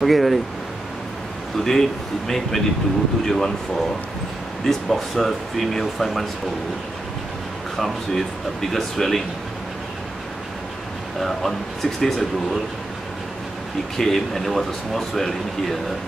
Okay, ready. Today, in May 22, 2014, this boxer, female 5 months old, comes with a bigger swelling. Uh, on 6 days ago, he came and there was a small swelling here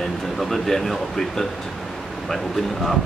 and uh, Dr. Daniel operated by opening up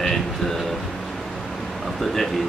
and uh, after that he,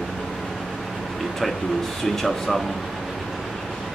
he tried to switch out some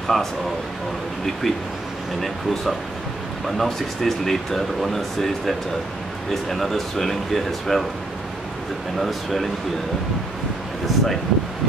pus or, or liquid and then close up. But now six days later, the owner says that uh, there's another swelling here as well. There's another swelling here at the site,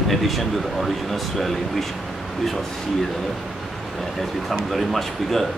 in addition to the original swelling, which which was here, uh, has become very much bigger,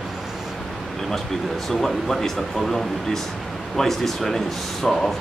very much bigger. So what what is the problem with this? Why is this swelling is soft?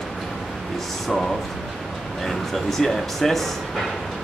It's soft, and uh, is it an abscess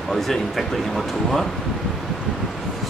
or is it infected hematoma?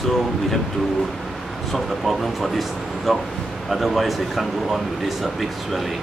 So we have to solve the problem for this dog. Otherwise, they can't go on with this uh, big swelling.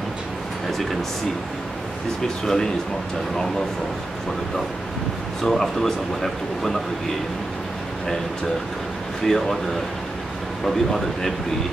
As you can see, this big swelling is not uh, normal for, for the dog. So afterwards, I will have to open up again and uh, clear all the, probably all the debris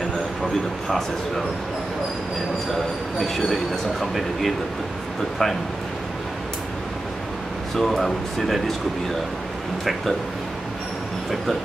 and uh, probably the pus as well. And uh, make sure that it doesn't come back again the third, time. So I would say that this could be a infected, infected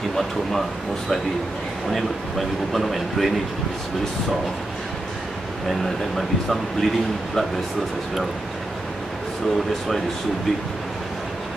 hematoma most likely. Only when we open up and drain it, it's very soft. And uh, there might be some bleeding blood vessels as well. So that's why it's so big.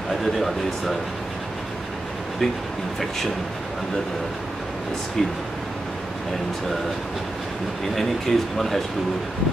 Either there or there is a big infection under the, the skin. And uh, in, in any case, one has to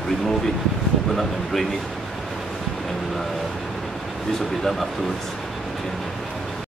remove it, open up and drain it. And uh, this will be done afterwards. Okay.